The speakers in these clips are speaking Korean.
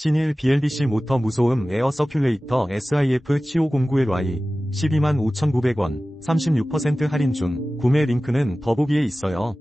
신일 BLDC 모터 무소음 에어 서큘레이터 SIF 7509LY 125,900원 36% 할인 중 구매 링크는 더보기에 있어요.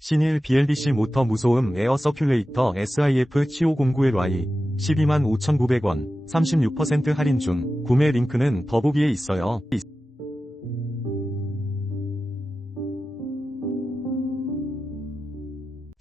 신일 BLDC 모터 무소음 에어 서큘레이터 SIF 7509LY 125,900원 36% 할인 중 구매 링크는 더보기에 있어요.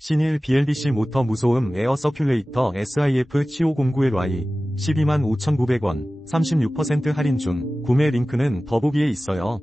신일 BLDC 모터 무소음 에어 서큘레이터 SIF 7509LY 125,900원 36% 할인 중 구매 링크는 더보기에 있어요.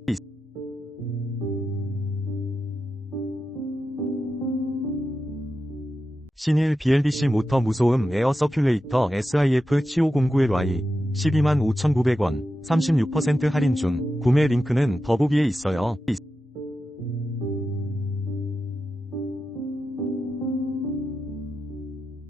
신일 BLDC 모터 무소음 에어 서큘레이터 SIF 7509LY 125,900원 36% 할인 중 구매 링크는 더보기에 있어요.